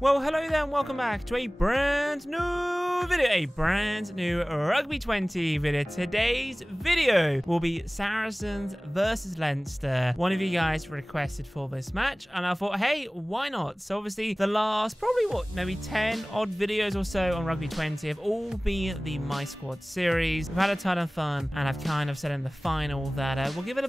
Well, hello there and welcome back to a brand new video, a brand new Rugby 20 video. Today's video will be Saracens versus Leinster. One of you guys requested for this match and I thought, hey, why not? So obviously the last, probably what, maybe 10 odd videos or so on Rugby 20 have all been the My Squad series. We've had a ton of fun and I've kind of said in the final that uh, we'll give it a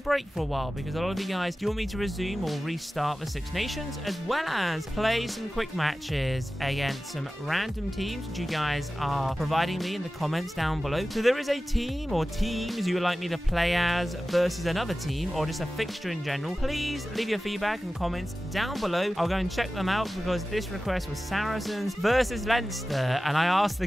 break for a while because a lot of you guys, do want me to resume or restart the Six Nations as well as play some quick matches matches against some random teams which you guys are providing me in the comments down below. So there is a team or teams you would like me to play as versus another team or just a fixture in general. Please leave your feedback and comments down below. I'll go and check them out because this request was Saracens versus Leinster and I asked the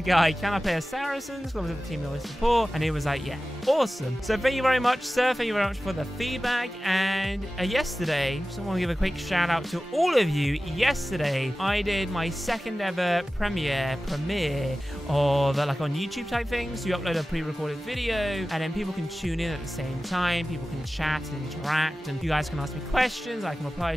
guy, can I play as Saracens? What was the team I was support? And he was like, yeah, awesome. So thank you very much, sir. Thank you very much for the feedback. And uh, yesterday, someone give a quick shout out to all of you. Yesterday, I did did my second ever premiere, premiere of uh, like on YouTube type things. So you upload a pre-recorded video and then people can tune in at the same time. People can chat and interact and you guys can ask me questions. I can reply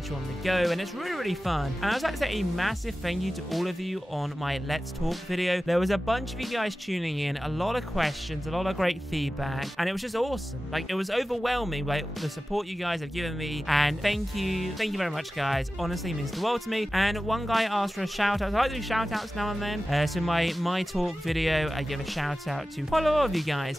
to you on the go and it's really, really fun. And I would like to say a massive thank you to all of you on my Let's Talk video. There was a bunch of you guys tuning in, a lot of questions, a lot of great feedback, and it was just awesome. Like it was overwhelming like the support you guys have given me. And thank you, thank you very much, guys. Honestly, means the world to me. And one guy asked for a shout out. I like to do shout outs now and then. Uh, so my my talk video, I give a shout out to quite a lot of you guys.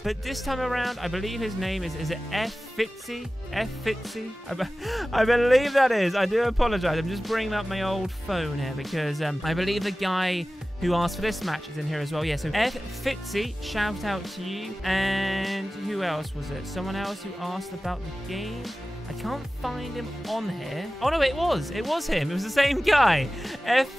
But this time around, I believe his name is is it F Fitzy? F Fitzy? I, be I believe that is. I do apologize. I'm just bringing up my old phone here because um, I believe the guy who asked for this match is in here as well. Yeah, so F Fitzy, shout out to you. And who else was it? Someone else who asked about the game. I can't find him on here. Oh, no, it was. It was him. It was the same guy. F.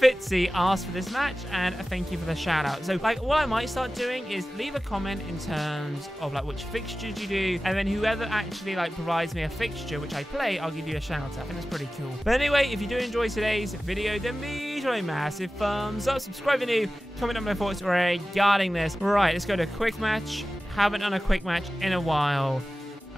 Fitzy asked for this match, and thank you for the shout out. So, like, what I might start doing is leave a comment in terms of, like, which fixtures you do, and then whoever actually, like, provides me a fixture which I play, I'll give you a shout out. I think that's pretty cool. But anyway, if you do enjoy today's video, then be sure a massive thumbs up, subscribe if new, comment down my thoughts regarding this. Right, let's go to a quick match. Haven't done a quick match in a while.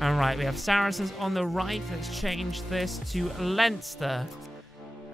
All right, we have Saracens on the right. Let's change this to Leinster.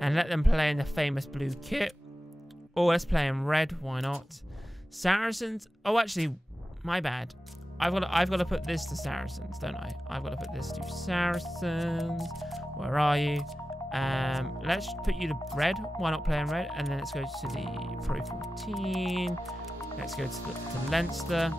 And let them play in the famous blue kit. Or let's play in red. Why not? Saracens. Oh, actually, my bad. I've got to, I've got to put this to Saracens, don't I? I've got to put this to Saracens. Where are you? Um, let's put you to red. Why not play in red? And then let's go to the Pro 14. Let's go to, the, to Leinster.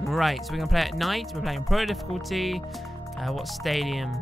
Right, so we're going to play at night. We're playing pro difficulty. Uh, what stadium?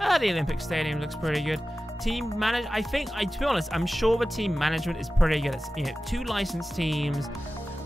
Ah, the Olympic Stadium looks pretty good. Team manage. I think, I, to be honest, I'm sure the team management is pretty good. It's, you know, two licensed teams.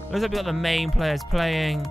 Looks like we got the main players playing.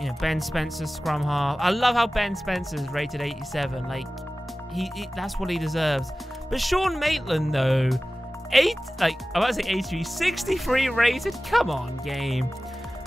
You know, Ben Spencer, scrum half. I love how Ben Spencer's rated 87. Like, he, he that's what he deserves. But Sean Maitland, though, eight, like, I to say 83, 63 rated. Come on, game.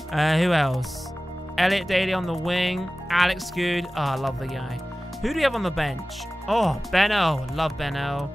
Uh, who else? Elliot Daly on the wing. Alex Goode. Oh, I love the guy. Who do we have on the bench? Oh, Benno. Love Benno.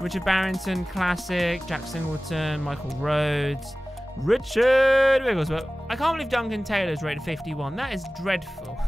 Richard Barrington, classic. Jack Singleton, Michael Rhodes. Richard Wigglesworth. I can't believe Duncan Taylor's rated 51. That is dreadful.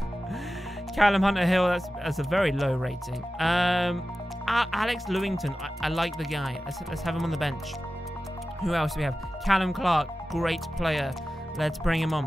Callum Hunter Hill, that's, that's a very low rating. Um, Alex Lewington, I, I, like the guy. Let's, let's have him on the bench. Who else do we have? Calum Clark, great player. Let's bring him on.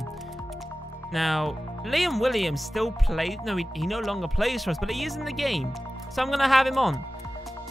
Now, Liam Williams still plays. No, he, he no longer plays for us, but he is in the game. So I'm going to have him on.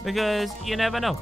Because you never know.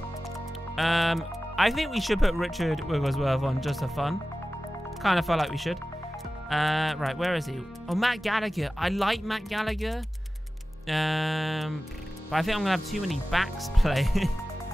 Um, I think we should put Richard Wigglesworth on just for fun. Kind of felt like we should. Uh, right, where is he? Oh, Matt Gallagher. I like Matt Gallagher. Um, but I think I'm going to have too many backs playing.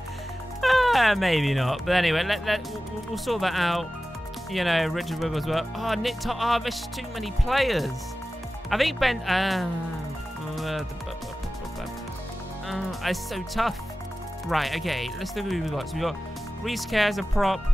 uh, maybe not. But anyway, let, let, we'll, we'll sort that out you know, Richard Wigglesworth. Oh, Nick Tot. Oh, there's too many players. I think Ben. Uh, uh, it's so tough. Right, okay. Let's look at who we've got. So we got Rhys Carré as a prop.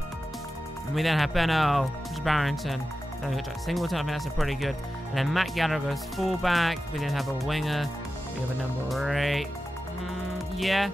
And we then have Benno, Richard Barrington. Then we got Jack Singleton. I think that's a pretty good. And then Matt Gallagher goes fullback. We then have a winger. We have a number eight. Mm, yeah.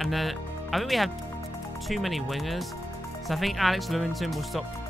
And then I think we have too many wingers. So I think Alex Lewington will stop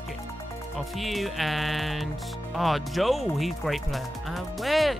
off you. And, oh, Joe, he's great player. Uh, where,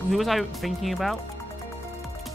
who was I thinking about?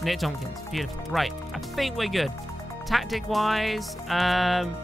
Nick Tompkins. Beautiful. Right. I think we're good. Tactic-wise, um,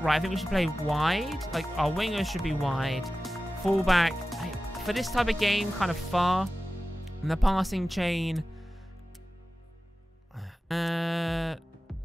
right, I think we should play wide. Like, our wingers should be wide. Fullback, for this type of game, kind of far. And the passing chain... Uh,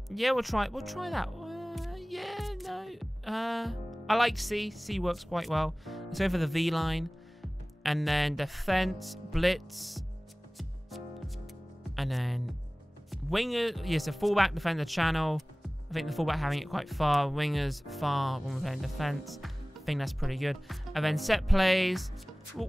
yeah, we'll try. We'll try that. Uh, yeah, no. Uh, I like C. C works quite well. Let's go for the V line, and then defense, blitz, and then winger. Yes, a fullback defender channel. I think the fullback having it quite far. Wingers far when we're playing defense. I think that's pretty good. And then set plays.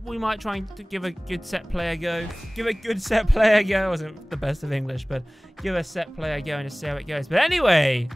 We might try and give a good set play a go. Give a good set play a go. wasn't the best of English, but give a set play a go and just see how it goes. But anyway,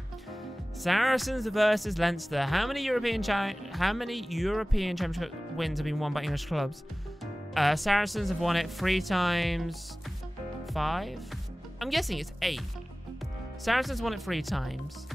Saracens versus Leinster. How many European how many European Championship wins have been won by English clubs? Uh, Saracens have won it three times. Five? I'm guessing it's eight. Saracens won it three times.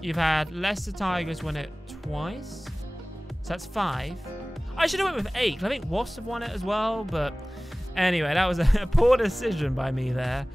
You've had Leicester Tigers win it twice. So that's five. I should have went with eight. I think Wasps have won it as well. But anyway, that was a poor decision by me there.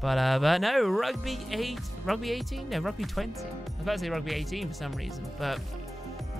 But uh, but no, rugby eight, rugby 18, no, rugby 20. I was about to say rugby 18 for some reason, but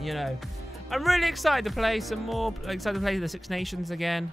you know, I'm really excited to play some more. Excited to play the Six Nations again.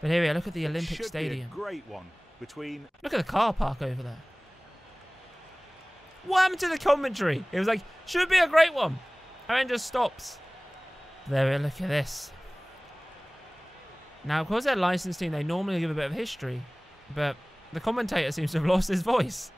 But here we are. Look at the Olympic Stadium. great one between. Look at the car park over there. What happened to the commentary? It was like, should be a great one. And then just stops. There we look at this. Now, of course, they're licensed team. They normally give a bit of history. But the commentator seems to have lost his voice.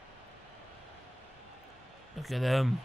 Look at them.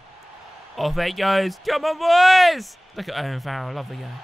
Off it goes. Come on, boys. Look at Owen Farrell. Love the guy.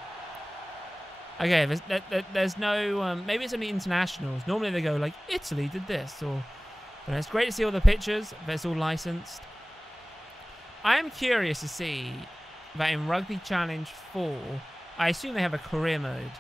Okay, there's, there, there's no... Um, maybe it's only internationals. Normally they go like, Italy did this. or. But it's great to see all the pictures. It's all licensed. I am curious to see that in Rugby Challenge 4, I assume they have a career mode,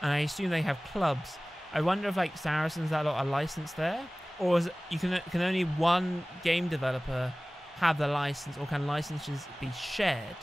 and I assume they have clubs. I wonder if like Saracens that lot are licensed there, or is it, you can can only one game developer have the license, or can licenses be shared?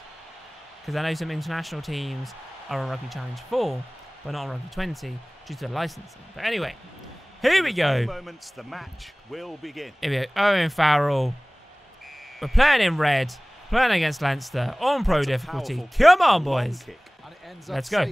Because I know some international teams are on Rugby Challenge 4, but not on Rugby 20 due to the licensing. But anyway, here we go. Moments, the match will begin. Here we go. Owen Farrell. We're playing in red. Playing against Leinster on pro difficulty. Come on, boys. Let's go.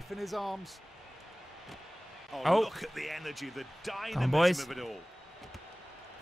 Oh, oh, look at the energy, the dynamism on, boys. of it all.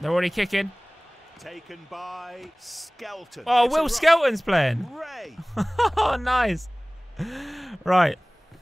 They're already kicking. Taken by Skelton. Oh, it's Will Skelton's playing. Oh, nice. Right.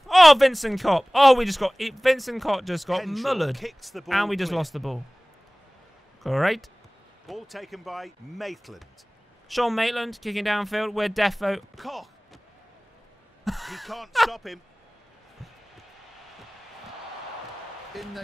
Oh, Vincent Koch. Oh, we just got Vincent Koch just got mullered, kicks the ball and we just clear. lost the ball. Great. Ball taken by Maitland. Sean Maitland kicking downfield. We're defo. Koch. He can't stop him.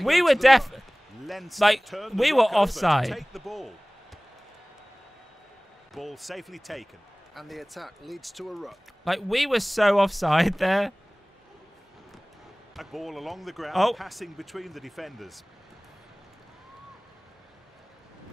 We were def. Like, we were rock over to offside. Take the ball. Ball safely taken. And the attack leads to a ruck. Like we were so offside there. A ball along the ground, Oh. passing between the defenders.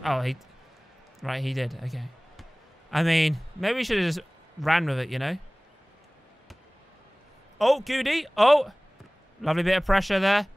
Oh, he. Right, he did. Okay. I mean, maybe we should have just ran with it, you know? Oh, Goody. Oh. Lovely bit of pressure there.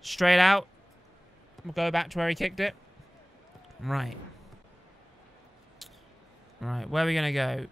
Straight out. We'll go back to where he kicked it. Right. Right, where are we going to go?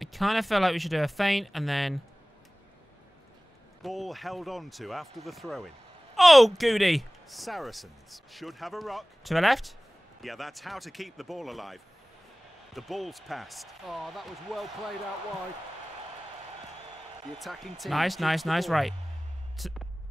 I kind of feel like we should do a feint and then... Ball held on to after the throw-in. Oh, Goody. Saracens should have a rock. To the left. Yeah, that's how to keep the ball alive. The ball's passed. Oh, that was well played out wide. The attacking team. Nice, nice, nice. ball. Right. T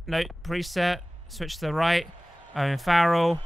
no, preset. Switch to the right. Owen Farrell.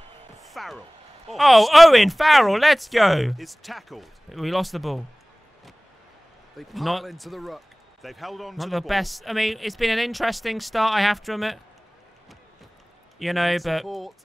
Farrell. Oh, oh the Owen Farrell. Let's go. Is tackled. We lost the ball. They Not- into the ruck. They've held on Not to the the, best. I mean, it's been an interesting start, I have to admit. You know, but Support.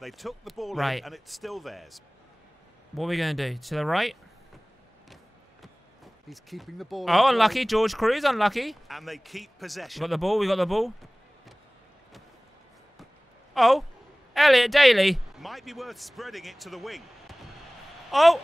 They took the ball Right. in and it's still theirs. what are we going to do? To the right? He's keeping the ball. Oh, in Oh, play. unlucky. George Kruis, unlucky. And they keep possession. We possession. got the ball. We got the ball. Oh, Elliot Daly. Might be worth spreading it to the wing. Oh,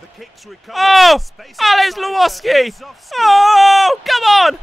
The kick's recovered. Oh, Space Alex outside Lozowski. oh, come on.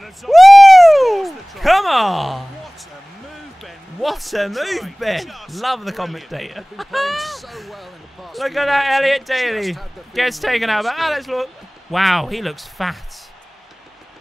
Lozowski Woo! scores the try. Come on. What a move Ben. What a move. Ben. Love the brilliant. commentator. They've been playing so well the Look at that. Elliot Daly. Gets taken they out, but. Alex look. Wow, he looks fat.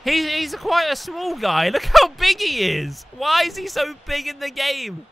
He's, he's quite a small guy. Look how big he is. Why is he so big in the game?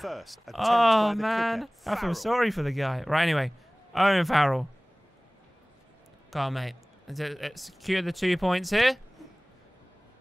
First Oh, man. I feel sorry for the guy. Right, anyway. Owen Farrell. Go on, mate. It uh, secure the two points here.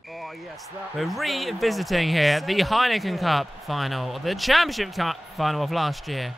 Oh, yes, that We're revisiting here the Heineken. Cup final, the Championship Cup final of last year.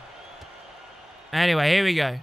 Anyway, here we go.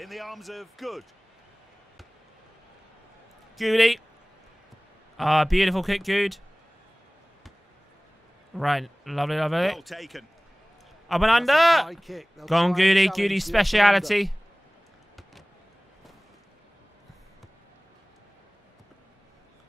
In the arms of Goode. Goody. Ah, beautiful kick, Goode. Right, lovely, lovely. Well taken. Up and under. high kick. They'll Go on, try Goody. Goody's the upper under. speciality.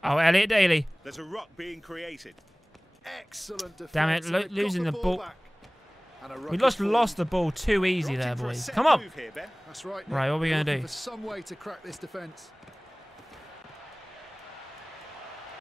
Oh, Elliot Daly. There's a rock being created. Excellent defense. Damn it, lo- losing the ball. back. And a We just lost the ball too easy Opting there, boys. Come on. Here. That's right. Right, what are we gonna do? Some way to crack this defence.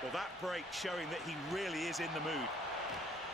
Well, that break showing that he really is in the mood.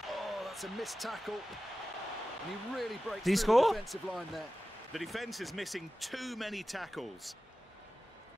Oh, that's a missed tackle. And he really breaks Did he through score? the defensive line there. The defence is missing too many tackles.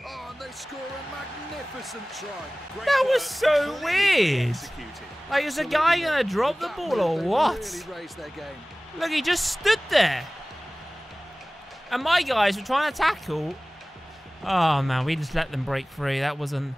Oh, and they score a magnificent try. Great That was so weird. executed. Like, is the guy going to drop the ball move, or what? Really their game. Look, he just stood there. And my guys were trying to tackle. Oh, man, we just let them break free. That wasn't...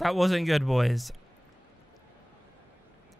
That wasn't good, boys.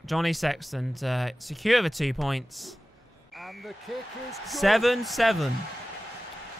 Johnny Sexton uh, secure the two points. And the kick is good. 7 7.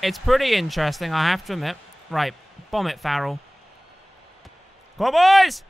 It's pretty interesting, I have to admit. Right, bomb it, Farrell. Come on, boys!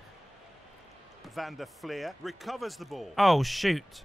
Van der Flier recovers the ball. Oh, shoot.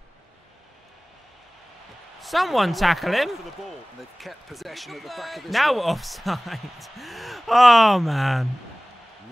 Someone tackle him. For the ball. And they've kept possession at the back of this Now we're offside. Oh, man.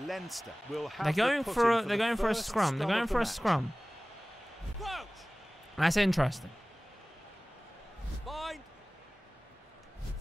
Leinster will have They're going the for a, they're going for a scrum. They're going for a match. scrum. That's interesting. Bind.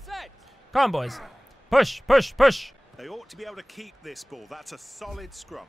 Set. Come on, boys. Push, push, push. They ought to be able to keep this ball. That's a solid scrum.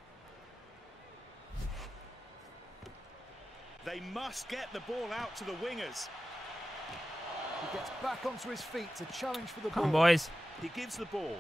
They must get the ball out to the wingers. He gets back onto his feet to challenge for the Come on, ball. boys. He gives the ball.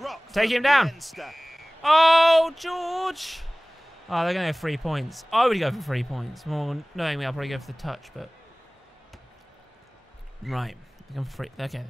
Rock Take him down. Leinster. Oh, George. Oh, they're going to go three points. I would go for three points. More knowing me, I'll probably go for the touch, but. Right. They're going for three. Okay.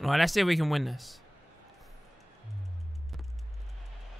Right, let's see if we can win this.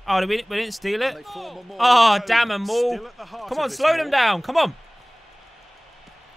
Oh, did we, we didn't steal it? they form a more Oh, damn 'em all. still at the heart Come on, slow them down. Come on.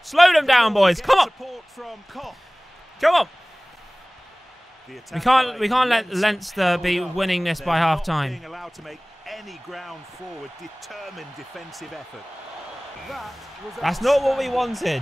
Slow them down, boys. Come on. Support from Koch. Come on. The We can't we can't let Leinster Leinster be winning this by half time. allowed to make any ground forward, determined defensive effort. That That's not what we wanted.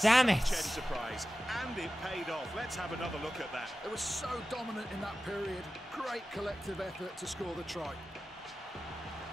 Damn it. Such enterprise, and it paid off. Let's have another look at that. It was so dominant in that period. Great collective effort to score the try.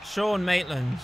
Sean Maitland,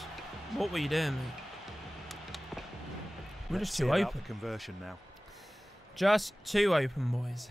what were you doing, mate? We're Let's just too open. conversion now. Just too open, boys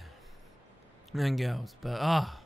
and girls. But ah,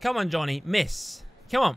come on, Johnny, miss. Come on.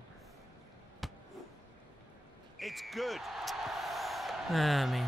It's good. I mean,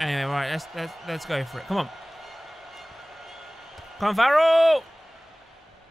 anyway, right. Let's let's let's go for it. Come on. Come on, Farrell.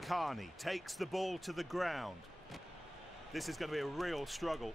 Kearney takes the ball to the ground. This is going to be a real struggle.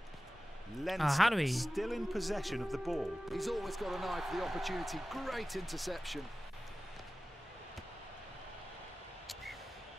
Leinster Uh, how do we- still in possession of the ball. He's always got an eye for the opportunity. Great interception.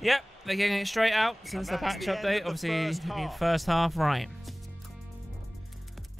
Yep, they're getting it straight out since the patch the update. the Obviously, first half. first half, right.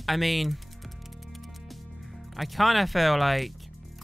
I mean, I kind of feel like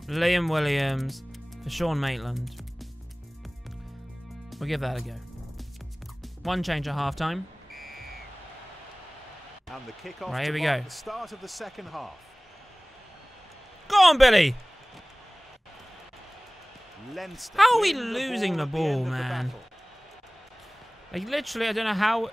Liam Williams for Sean Maitland. We'll give that a go. One change at half time. And the kick-off Right, here we go. the start of the second half. Go on, Billy. Leinster How are we losing the at the ball, end the man? battle. Like, literally, I don't know how.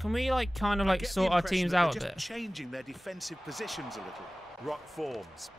Can we, like, kind of, like, sort our teams out a bit? changing their defensive positions a little. Rock forms.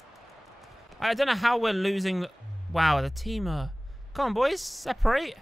I don't know how we're losing. the- Wow, the team are. Come on, boys, separate.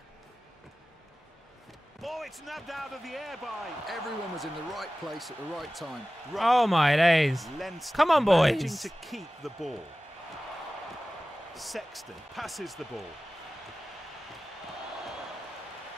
Oh, it's nabbed out of the air by Everyone was in the right place at the right time. Oh my days. Leinster. Come on, Managing boys. to keep the ball. Sexton passes the ball.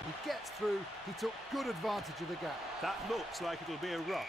He gets through. He took good advantage of the gap. That looks like it'll be a rough.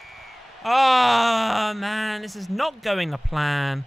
Ah, oh man, this is not going to plan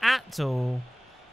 at all.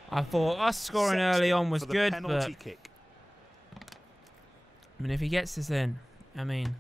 I thought us scoring Sexton early on was good, but kick. I mean, if he gets this in, I mean,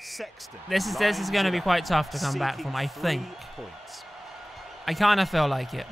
Sexton. this is this is going to be quite tough to come back from. I think. Points. I kind of feel like it.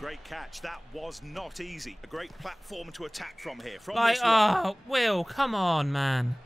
Great catch. That was not easy. A great platform to attack from here. From Like, this ruck. oh, Will, come on, man.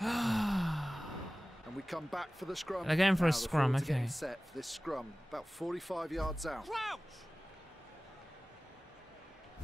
And we come back for the scrum. They're for a Now the scrum, forwards are getting okay. set for this scrum, about 45 yards out. Crouch!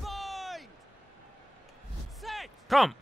Bind! Set! Come.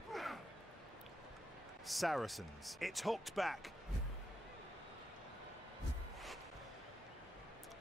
Saracens. It's hooked back.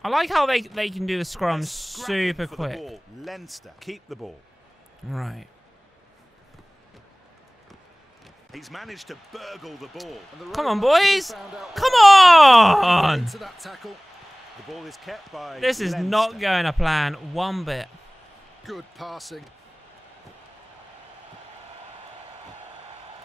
I like how they they can do the scrum super for the quick. ball. Leinster keep the ball. Right. He's managed to burgle the ball. The Come on, boys. Come on. Into that tackle. The ball is kept by. This is not going to plan one bit. Good passing.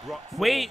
Rock We- They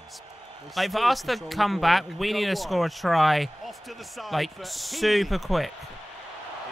Like for us to come back, we need to score a try Off to the side like super quick.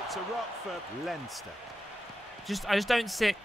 It's a rock for Leinster. Just I just don't see it.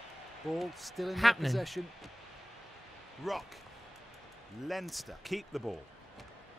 Ball still in happening. possession. Rock. Leinster keep the ball.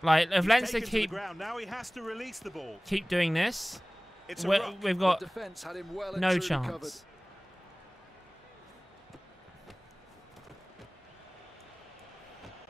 Like if He's Leinster taken the keep ground. Now he has to release the ball. keep doing this, It's a we rock. we've got defence had him well no truly covered. chance.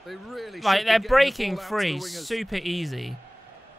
They really like they're breaking ball out to the free wingers. super easy,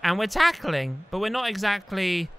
and we're tackling, but we're not exactly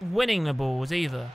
winning the balls either.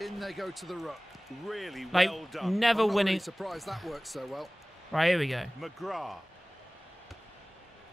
In they go to the ruck. Really Like well done. never I'm winning. really surprised that so well. Right here we go. McGrath.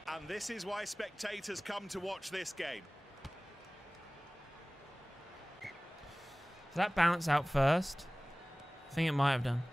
And this is why spectators come to watch this game. Does that bounce out first? I think it might have done.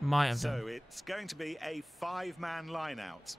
Might have done. So it's going to be a five-man line-out.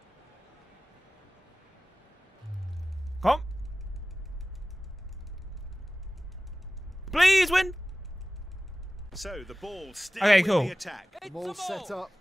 Come. Please win. So the ball still Okay, cool. the attack. It's All a set up.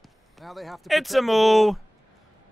Now they have to. It's a the mall.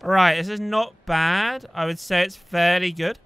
Right, this is not bad. I would say it's fairly good.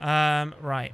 Um, right.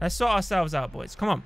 Let's sort ourselves out, boys. Come on.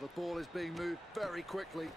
The ball is being moved very quickly.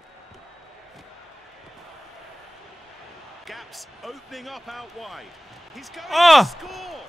Gaps opening up out wide. He's going Oh! to score.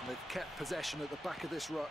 And they've kept possession at the back of this ruck.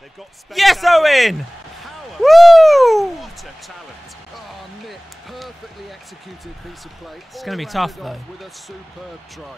They've got space Yes, Owen! wide. Power. Woo! What a talent. Oh, Nick, perfectly executed piece of play. It's gonna be tough, though. With a superb try.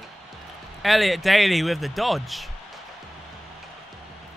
Elliot Daly with the dodge.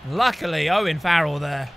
Luckily, Owen Farrell there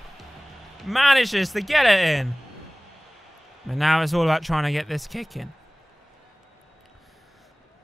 manages to get it in. But now it's all about trying to get this kick in.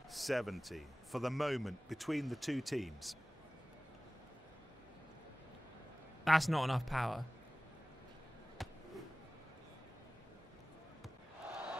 70 for the moment between the two teams. That's not enough power.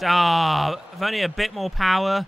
Ah, if only a bit more power,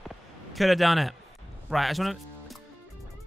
could have done it. Right, I just want to.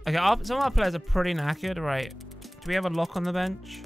Okay, our, some of our players are pretty knackered. Right, do we have a lock on the bench?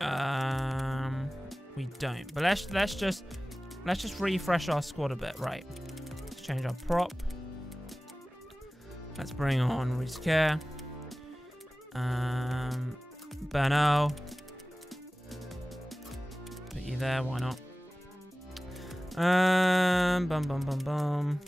Um, we don't. But let's let's just let's just refresh our squad a bit. Right, let's change our prop. Let's bring on Rhys Carré. Um, Beno. Put you there, why not? Um, bum bum bum bum.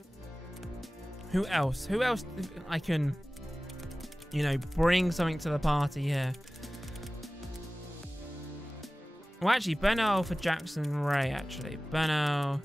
Who else? Who else I can, you know, bring something to the party here? Well, actually, Beno for Jackson Wray, actually. Beno.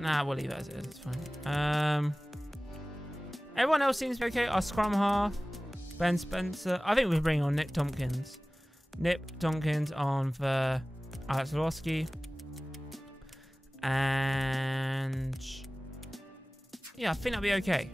Nah, we'll leave it as it is. It's fine. Um, everyone else seems to be okay. Our scrum half, Ben Spencer. I think we bring on Nick Tompkins. Nick Tompkins on for Alex Lozowski. And yeah, I think that'll be okay.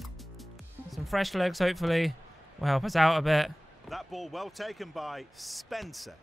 Some fresh legs, hopefully, will help us out a bit. That ball well taken by Spencer.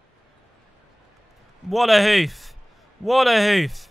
What a hoof. What a hoof.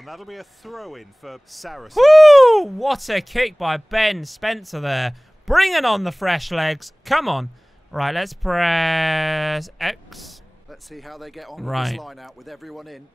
And that'll be a throw-in for Saracens. Woo! What a kick by Ben Spencer there. Bringing on the fresh legs. Come on. Right, let's press X. Let's see how they get on Right. with this line out with everyone in.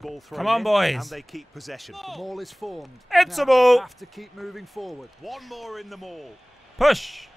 Ball thrown Come on, in, boys. And they keep possession. The ball is formed. It's Now a ball. they Have to keep moving forward. One more in the maul. Push.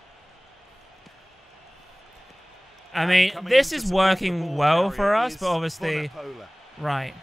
I mean, this is working well for us, but obviously... Vunipola. Right.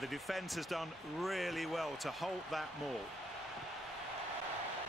The defence has done really well to halt that maul.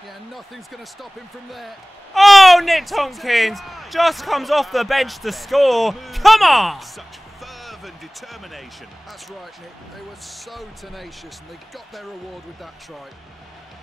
Yeah, nothing's going to stop him from there. Oh, Nick Tompkins just comes off the bench to score. Come on. Such fervent determination. That's right, Nick. They were so tenacious and they got their reward with that try.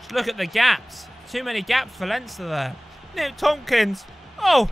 Just look at the gaps. Too many gaps for Leinster there. Nick Tompkins. Oh.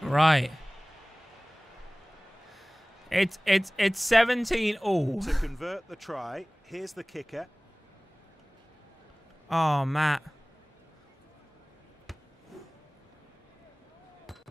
Right. It's it's it's 17 all. To convert the try, here's the kicker. Oh, Matt.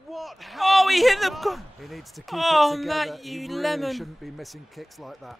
What? Oh, he hit the goal. He needs to keep Oh, it together. Matt, he you really lemon. shouldn't be missing kicks like that.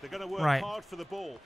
They're going to work Right. hard for the ball.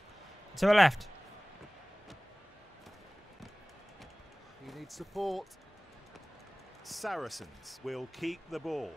To the left. He needs support. Saracens will keep the ball.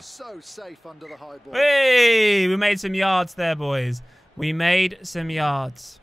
So safe under the high ball. Hey, we made some yards there, boys. We made some yards.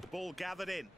The ball gathered in.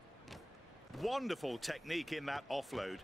Wonderful technique in that offload.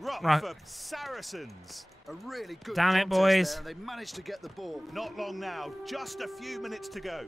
Rock Right. for Saracens. A really good Damn it, boys. there, they managed to get the ball. Not long now, just a few minutes to go.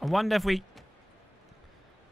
I wonder if we.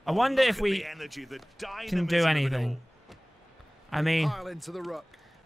I wonder Look if we the energy, the can do dynamism of it anything. I mean, into the ruck.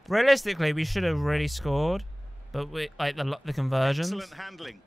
realistically, we should have really scored, but we like the the conversions. Excellent handling.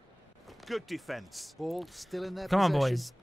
Good defence. Ball still in their Come on, boys.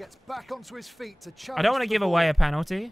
Gets back onto his feet to challenge I don't want to give away a penalty.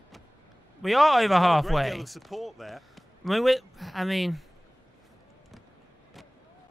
We are over Got great halfway. deal of support there. I mean, we, I mean,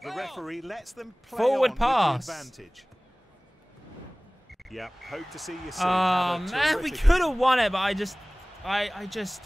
The referee lets them play Forward on with pass. the advantage. Yeah, hope to see you soon. oh man, we could have won it, but I just, I, I just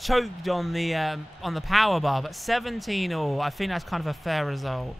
choked on the um, on the power bar. But 17 all, I think that's kind of a fair result.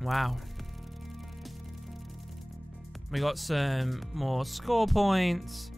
Wow. We got some more score points.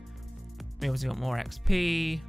We obviously got more XP,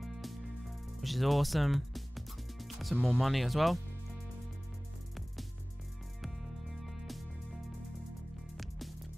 which is awesome. Some more money as well.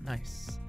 Nice.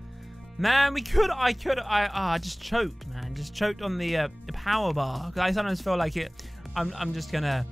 Man, we could, I could, I, ah, I just choked, man. Just choked on the, uh, the power bar. 'Cause I sometimes feel like it, I'm, I'm just gonna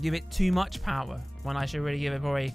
give it too much power when I should really give it probably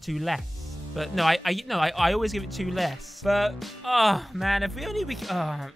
too less. But no, I, I no, I, I always give it two less. But, oh, man, if we only, we, oh,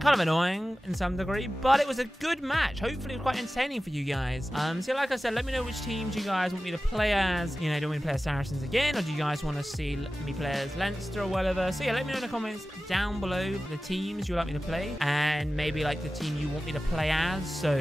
kind of annoying in some degree, but it was a good match. Hopefully, it was quite entertaining for you guys. Um, so like I said, let me know which teams you guys want me to play as. You know, do me to play as Saracens again, or do you guys want to see me play as Leinster or whatever? So yeah, let me know in the comments down below the teams you'd like me to play, and maybe like the team you want me to play as. So,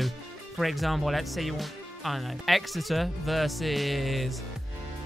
for example, let's say you want, I don't know, Exeter versus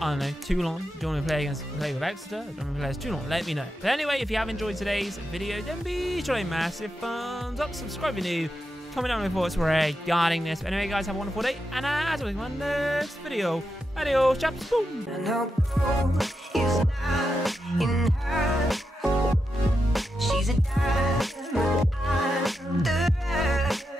I don't know, Toulon. Do you want to play against play with Exeter? Do you want to play as Toulon? Let me know. But anyway, if you have enjoyed today's video, then be sure to massive thumbs up, subscribe if you're new, comment down your thoughts regarding this. But anyway, guys, have a wonderful day, and I'll see you in my next video. Adios, chaps. Boom.